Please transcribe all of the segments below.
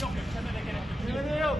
Yok yok, sende de gerek yok. Yok yok.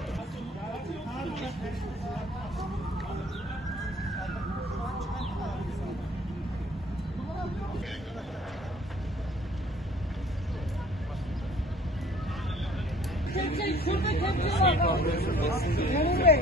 Kepçe, şurada kepçe var. Memur Bey.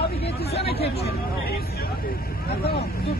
Abi getirsene kepçeyi. Ha, tamam dur.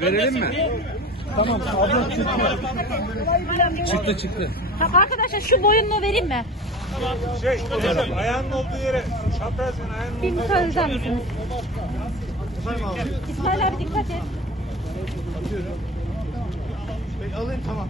Verelim mi? Tamam. Abla çıktı. Çıktı çıktı. Tamam arkadaşlar şu boyunluğu vereyim mi? Şey, hocam ayağının olduğu yere çaprazın ayağının Bir müsaade eder misiniz? İsmail abi dikkat et. alayım tamam.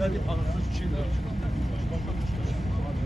Belki parasız bir şeyler.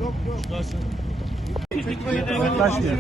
Yok yok. Çıkarsın. Yaklaşmıyor.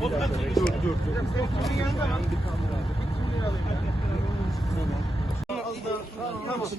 Dur dur dur. Taş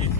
yerine.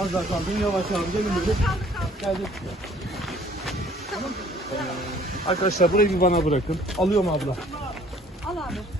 Az daha kaldın yavaş yavaş gelin böyle. Geldik. Arkadaşlar burayı bir bana bırakın. Alıyorum abla. Al abi.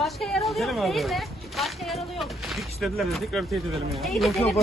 Başka yaralı yok değil mi? Başka yaralı yok. Dikiş dediler de tekrar bir teyit edelim ya. Teyit edelim de.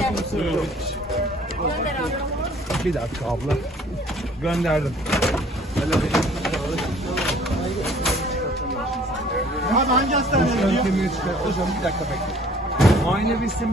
Gönder abi. Bir dakika abla. Gönderdim. Abi hangi hastaneye Hocam bir dakika bekle. Muayene bitsin